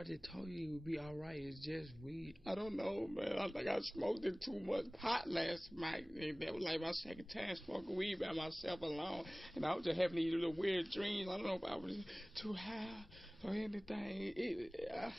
I just told you it would be alright. It's just weed. I don't know, man. I think I smoked it too much pot last night. And that was like my second time smoking weed by myself alone. And I was just having these little weird dreams. I don't know if I was too high or anything. It, I,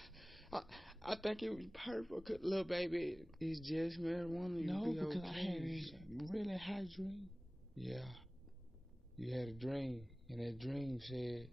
I, I think it was perfect. 'cause Little baby, it's just marijuana. No, You'll be because I had okay. this really high dream. Yeah. You had a dream, and that dream said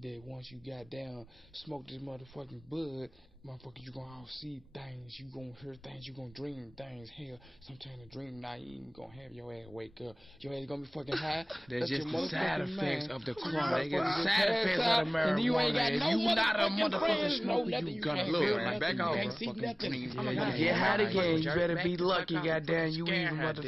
that once you got down, smoke this motherfucking bud, motherfucker, you gonna all see things, you gonna hear things, you gonna dream things. Hell, sometimes a dream not even gonna have your ass wake up. Your ass gonna be fucking high. That's just the side effects of the You crime. They get the side effects of the and you ain't got marijuana. no You not a motherfucking motherfucker friends, no you You gonna can't look like back you off. can't see nothing. clean. My Yeah, you Yeah, get high again. You better be lucky, goddamn. You even scare her, dude.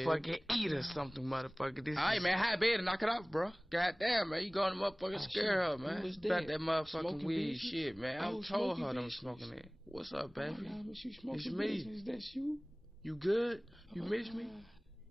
motherfucking eat or something, motherfucker. This Alright, man, high bed and knock it off, bro. Goddamn, man, you going to motherfucking Oh, scare her, man. Who About that? that motherfucking Smoking weed business? shit, man. I Oh, told smoking her I'm smoking that. What's up, baby? Oh, nah, but you smoking It's me. business, That's you. You good? You Oh, miss me?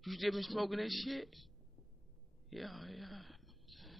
You still been smoking that shit? Yeah, yeah.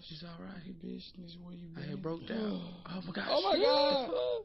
She's alright. Your business where you I had broke down. Oh my god. Oh my God. Oh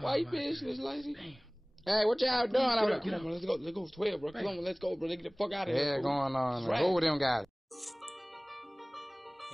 Why you my business, God. lazy? Damn. Hey, what y'all doing? Get I'm up, get come up. on, let's go. Let's go 12, bro. Come Hey. on, let's go, bro. Let's get the fuck out of here. fool. going on. Right. with them guys?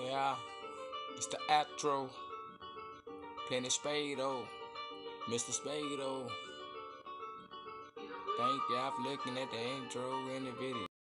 Yeah, the Astro. Penny Spaido. Mr. Spaido. Thank y'all for looking at the intro in the video.